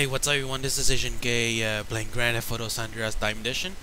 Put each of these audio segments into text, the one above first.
Hey, what's up everyone, this is AznKei uh, playing Grand Theft Auto San Andreas Diamond Edition.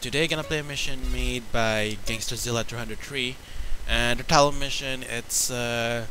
Today gonna play a mission made by GangstaZilla 203 and the title mission it's uh,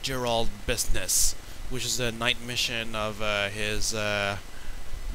Gerald Business which is the night mission of uh, his uh,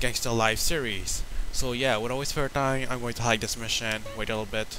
Gangsta Life series. So yeah, without waste further time, I'm going to hide this mission, wait a little bit.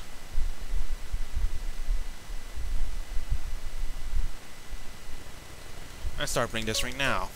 And start playing this right now.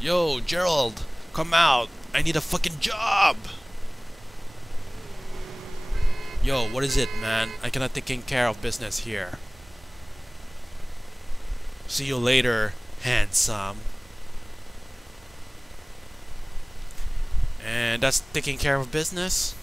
Yo, Gerald, come out. I need a fucking job. Yo, what is it, man? I cannot taking care of business here. See you later, handsome. And that's taking care of business?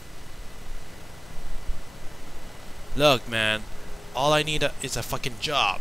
Look, man. All I need is a fucking job.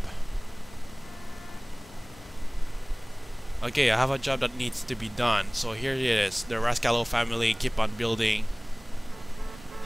Okay, I have a job that needs to be done. So here it is. The Raskalov family keep on building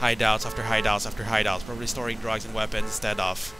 hideouts after hideouts after hideouts, probably storing drugs and weapons instead of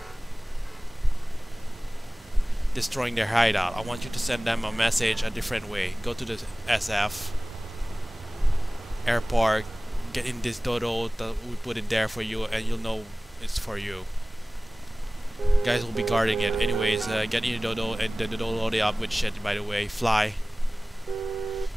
destroying their hideout. I want you to send them a message a different way. Go to the SF airport, get in this dodo that we put it there for you, and you'll know it's for you. Guys will be guarding it. Anyways, uh, get in the dodo and the dodo load it up with shit. By the way, fly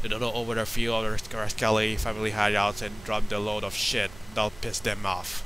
the dodo over the few other Raskalov family hideouts and drop the load of shit. That'll piss them off.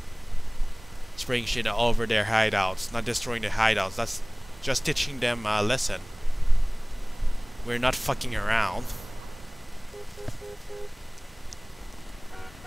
Spraying shit over their hideouts, not destroying the hideouts. That's just teaching them a lesson. We're not fucking around.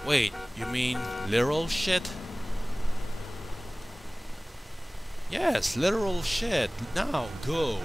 Wait, you mean literal shit? Yes, literal shit. Now, go.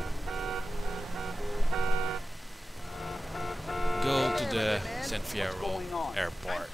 Go to the San Fierro airport.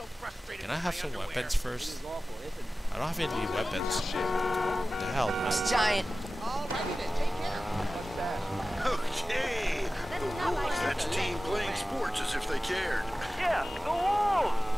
Can I have some weapons first? I don't have any weapons. What the hell, man? It's giant. Okay. The Wolves, that's team playing sports as if they cared. Yeah, the Wolves!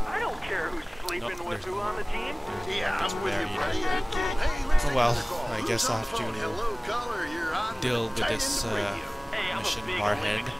I don't care who's sleeping Nope, with who on the team. Yeah, I'm with you, very buddy. Hey, let's Oh, well. I guess I the have to? Hello, caller, you're on deal with this, uh, Hey, I'm Mission a big Barhead.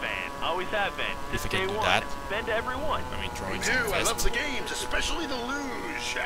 Always have been. If Since I can day do that. Been to every one. I mean, Me throwing too. I love the games, especially the luge.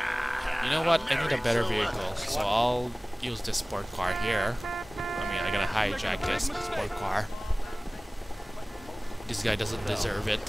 You know what? I need a better vehicle, so I'll use this sport car here. I mean, I'm gonna hijack this sport car. This guy doesn't deserve it.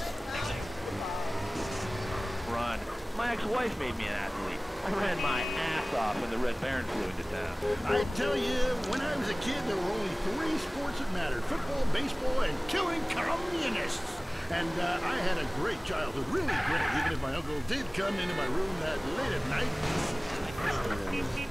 My ex-wife made me an athlete. I ran my ass off when the Red Baron flew into town. I tell you, when I was a kid, there were only three sports that mattered: football, baseball, and killing communists. And uh, I had a great childhood, really great, even if my uncle did come into my room that late at night.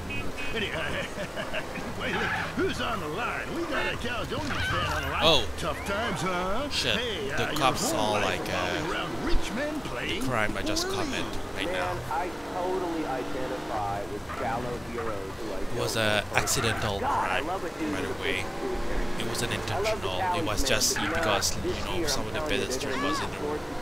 Anyway, anyway, look, who's on the line? We got a Caledonian fan on the line. Oh. Tough times, huh? Shit, Hey, the uh, your cops whole all, like, revolving uh, around rich men playing Crime I just committed right Man, now. I totally identify with shallow heroes who I It was don't a accidental crime, love a dude by the with a way. big pituitary. It wasn't I love the intentional. It was just because, you know, some of the telling pedestrian was gonna in, need to in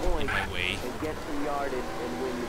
score some my points way,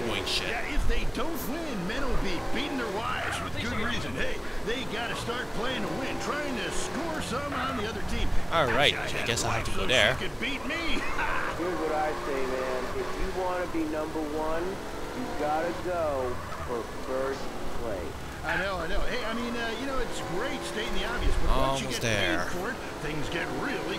and get some yardage and win the game. doing shit. Yeah, if they don't win, men will be beating their wives with good reason. Hey, they gotta start playing to win, trying to score some on the other team. Alright, I I had guess a I have to go there. Could beat me. Here's what I say, man. If you want to be number one, you gotta go for first place. I know, I know. Hey, I mean, uh, you know, it's great stating the obvious, but once you get there. paid for it, things get really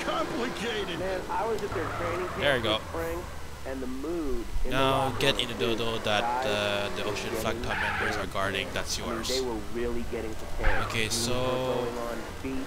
complicated. Man, I was at their training camp There you go. spring, and the mood in Now get in the dodo that uh, the Ocean Flat Thugz members are guarding. That's yours. they were really getting prepared. Okay, so- going on, feet,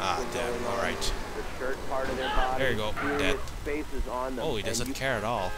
Ah, damn, alright. The shirt part of their body. There you go, dead. faces on them. Oh, he doesn't care at all.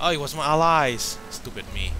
Oh, he was my allies. Stupid me.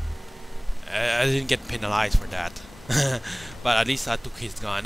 I, I didn't get penalized for that. but at least I took his gun.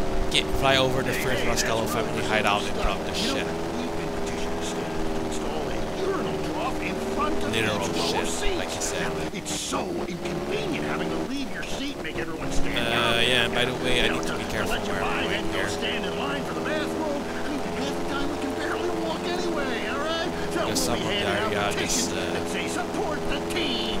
Get, fly over the first Raskalov family hideout and drop the shit. we've been petitioning the state to install a urinal trough in front of Literal shit, like you said. It's so inconvenient having to leave your seat, make everyone stand Uh, yeah, and by the way, I need to be to careful where I'm going here. stand in line for the bathroom. I mean, half the time we can barely walk anyway, all right? So Because we'll be handing out petitions just, uh, that say support the team.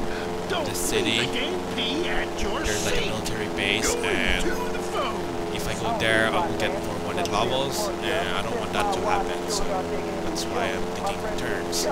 Don't the city. the game pee at your There's like a military base, and go there, I will get more wanted levels, and I don't want that to happen. So that's why I'm taking turns,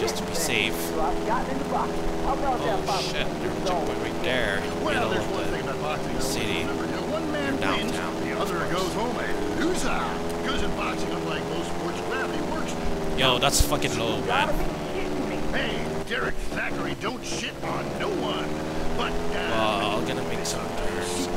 just to be safe. Oh shit! There's a checkpoint right there middle of the. city. They're downtown, the other goes home. Because in boxing, unlike most sports, gravity works. Yo, that's fucking low, man. Hey, Derek Thackeray, don't shit on no one. But uh, Well, I'm gonna make some turns.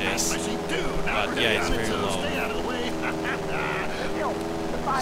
Yes. I see two. Now But, yeah, it's very low. Stay out of the way.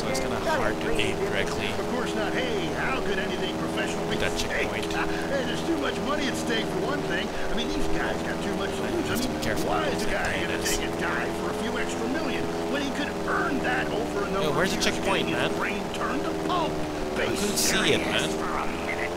So it's kind of hard to aim correctly. Of course not. Hey, how could anything professional be That checkpoint. Hey, there's too much money at stake for one thing. I mean, these guys got too much to lose. I Just mean, be careful why is a guy gonna take a dive for a few extra million when he could earn that over a number where's the checkpoint, man? brain turned to pulp? I couldn't see it, man. For a minute.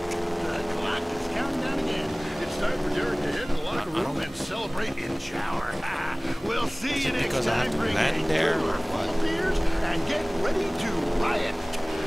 The clock is counting down again. It's time for Derek to head to the locker I- I room don't- and celebrate in shower. we'll see you it next because I have time. Bring land a there, cooler or full of beers and get ready to riot.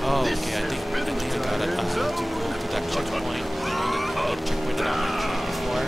Oh, This okay. I think I think I got it. I have to go to that checkpoint. You know, the, the checkpoint that I went through before.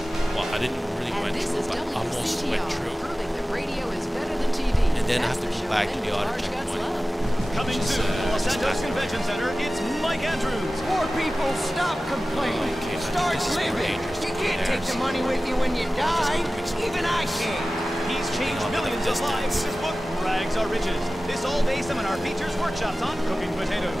Well, I didn't really And went this through, is but almost went through. that radio is better than TV. And then I have to go back to the other large guts checkpoint. Coming is, soon uh, Los just Santos back Convention Center, it's Mike Andrews. Poor people, stop complaining. Okay, Start this is more living. Dangerous You can't take the money with you when you die. gonna make some Even I can't. He's changed Keeping up with millions of lives with his book, Rags Are Riches. This all-day seminar features workshops on cooking potatoes,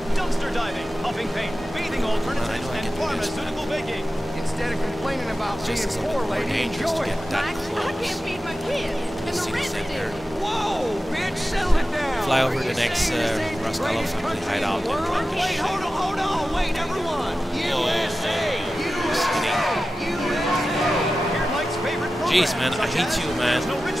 dumpster diving, puffing paint, bathing alternatives, I know I and can do this, pharmaceutical baking. Instead of complaining about just being a poor, little bit more lady, dangerous to enjoy get it. that I, I can't feed my kids. And See the the rent due. Whoa, bitch, settle it down. Fly over Are the next, saying uh, this ain't the Raskalov greatest family hideout the and world? run the Wait, shit. hold on, hold on. Wait, everyone. USA, USA, USA. Hear Mike's favorite programs, Jeez, man, I hate you, man. There's no rich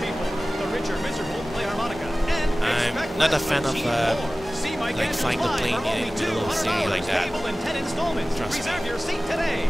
people. The rich are miserable play harmonica. And I'm not a fan of, uh, more. See Mike like flying the plane in only the middle of the city like that. Cable and 10 installments. Trust me. Reserve your seat today.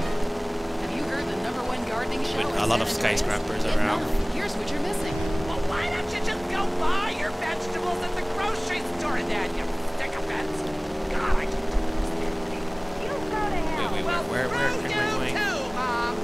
Have you heard the number one gardening show? With a lot of skyscrapers around. here's what you're missing. Well, why don't you just go buy your vegetables at the grocery store then, you sycophants? God, I You go to hell. Wait, wait, well, where- where- screw where am I you going? too, Mom.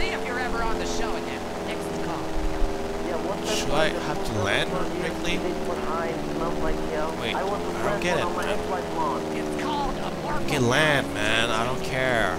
See if you're ever on the show again. Next call. Should I have to land quickly? Wait, I don't get it, man. It's called a more Okay, land, man. I don't care.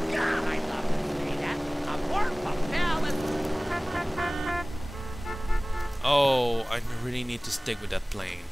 Oh, I really need to stick with that plane.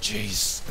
Jeez.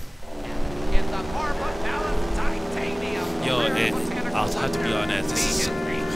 Yo, it- I'll have to be honest, this is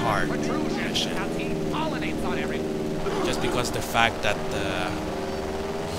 hard mission. Just because the fact that uh,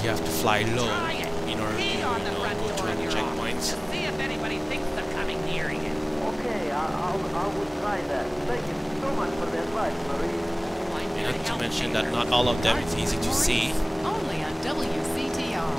you have to fly low. In order to on the front go door of the your office. checkpoints. Just see if anybody thinks they're coming near you. Okay, I, I'll, I will try that. Thank you so much for the advice, Marie. Find And not to mention that not all of them is easy to see. Only on WCTR.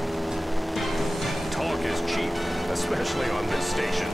Talk is cheap, especially on this station.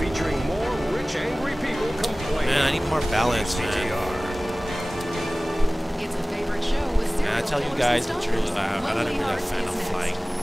Featuring more rich, angry people complaining. Man, I need more balance, man. CTR. It's a favorite show with And I tell you guys and the truth, stalkers. I, I'm not Lonely really a Hearts fan of flying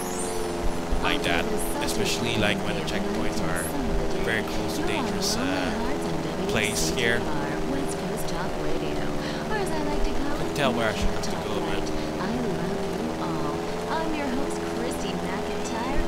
like that, especially like when the checkpoints are very close to dangerous uh, place here. I it, tell where I should have to go, McIntyre.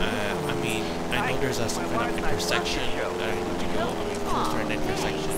Uh, I mean, I know there's a, some kind of intersection that I need to go. I mean, close to an intersection.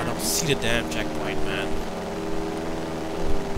I don't see the damn checkpoint, man.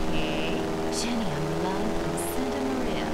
Okay. Jenny, I'm live from Santa Maria.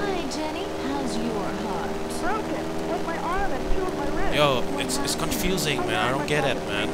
Hi, Jenny. How's your heart? broken with my arm and two of my wrists. Yo, it's it's confusing, man. I don't get it, man.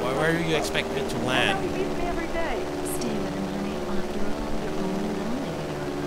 Where do you expect me to land?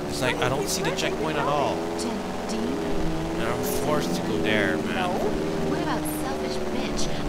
It's like I don't see the checkpoint at all, and I'm forced to go there, man.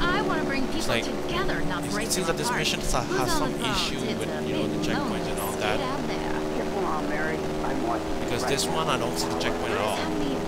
I want to bring people like- together, It seems that this mission has, has some issue with you know the checkpoints and all that. Because this one I don't see the checkpoint at all.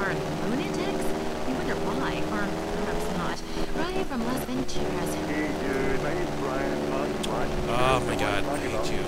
Are lunatics? You wonder why, or perhaps not. Ryan from Las Venturas. Hey, dude. My name's Brian. Not much. Oh my god, I hate you.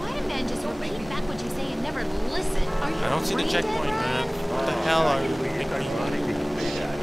Why do men just repeat back what you say and never listen? Are you I don't see the checkpoint, man. What the hell are you making me? Ironic you say that.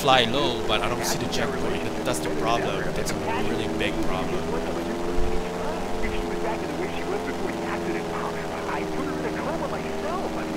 Fly low, but I don't see the checkpoint. That- That's the problem. That's a really big problem.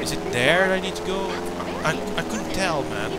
Is it there that I need to go? I, I couldn't tell, man.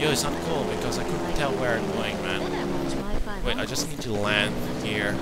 Yo, it's not cool because I couldn't tell where I'm going, man. Wait, I just need to land here.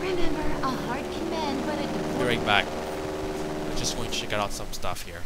Remember, a heart can mend, but it Be right back. I'm just going to check out some stuff here.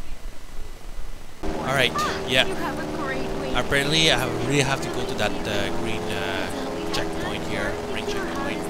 Alright, yeah. You have a great week. Apparently, I really have to go to that uh, green uh, checkpoint here, green checkpoint.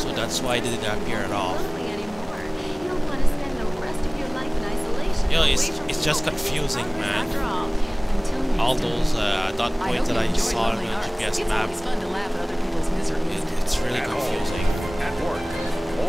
So that's why I didn't appear at all. Yo, it's it's just confusing, man. All those uh, dot points that I enjoy saw on the. GPS map, always fun to laugh at other people's misery. it, it's really confusing. At work,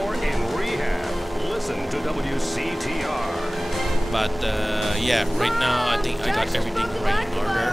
or in rehab, listen to WCTR. But uh, yeah, right now I think I got everything right in order.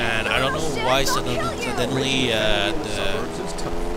And I don't know why suddenly, uh, the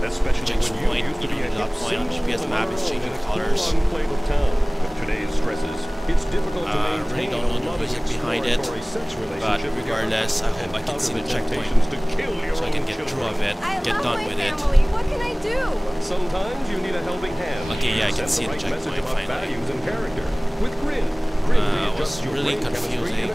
especially checkpoint, when you used to you be a the hit point on GPS map the is changing colors. full enclave of town. With today's stresses, it's difficult to Uh, really maintain don't know a the loving reason behind it, But relationship with your regardless, I hope I can see the counter checkpoint to kill your so I can get through of it, get done with it. What can I do? Sometimes you need a helping hand. Okay, yeah, I can see the right checkpoint message about finally. values and character. With Grin, Grin Uh, it was really confusing.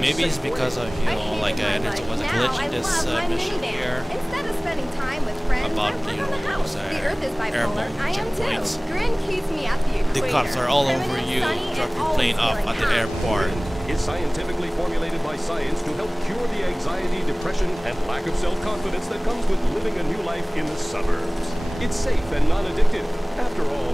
Maybe it's because of, you know, like uh, there was a glitch in this uh, mission here Instead of spending time with friends, about, you the know, those uh, the Earth is bipolar. airborne I am checkpoints. the cops are all over you, drop your plane off at the airport. Is scientifically formulated by science to help cure the anxiety, depression, and lack of self-confidence that comes with living a new life in the suburbs. It's safe and non-addictive. After all,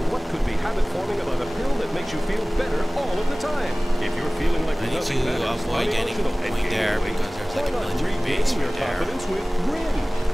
what could be habit-forming about a pill that makes you feel better all of the time? If you're feeling like I need to avoid getting point there because there's like a military base your right there. confidence with Grin?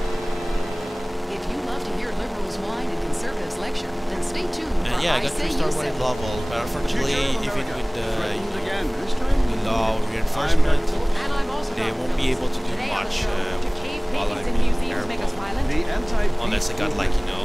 If you love to hear liberals whine and conservatives lecture, then stay tuned for And yeah, I got Say three star You one Say. in level, but unfortunately, even with the you know, again, this time the law reinforcement, And I'm also they won't be able to do Today on the much uh, while I'm in in museums make us airport. violent? the anti unless I got like you know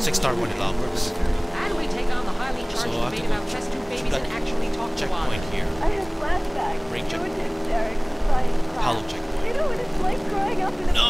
six star one in levels. And we take on the highly charged So I have to debate go about to- test tube babies and actually talk to checkpoint one. here. I have flashbacks. Ring It check- was hysterics in science class. Hollow You know what it's like growing up in a No,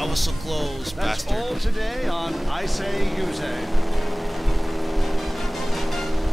I was so close, That's bastard. all today on I Say You Say.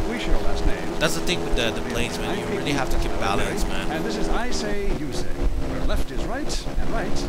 We share last names. That's the thing with the, the planes, man. You really have to keep balance, man. And this is I Say You Say, where left is right and right is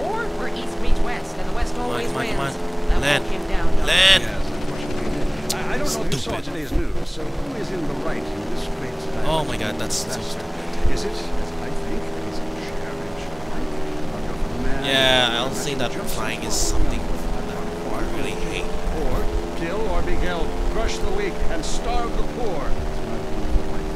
Or where east meets west and the west Come on, always come on, wins. come on. That Land. walk down. Land. Yes, unfortunately. I, I don't know if you saw Stupid. today's news, so who is in the right in this great dilemma? Oh my god, that's so stupid. Is it, as I think, is it Sharon Sharp? I'll go for the man Yeah, who I'll say that jumps flying is across something the that I really hate. Or kill or be killed, crush the weak, and starve the poor.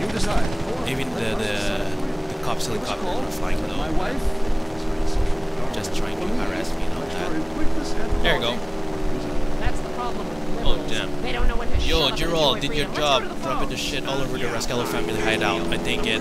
You decide. Even the the, decide for you. the cops Give us a helicopter call. are flying Let My wife is my social worker. just trying to For me, harass me and that. more in quickness and There you go. That's the problem Oh damn. They don't know what to shut Yo, up and Gerald, did your job Let's go to the dropping the shit all over the Raskalov family hideout. I think it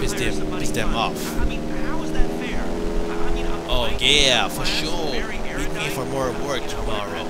pissed them, pissed them off. I mean, how is that fair? I I mean, I'm Oh like, yeah, for sure. Meet me for more work tomorrow.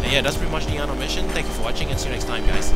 But yeah, that's pretty much the Ano mission. Thank you for watching and see you next time, guys.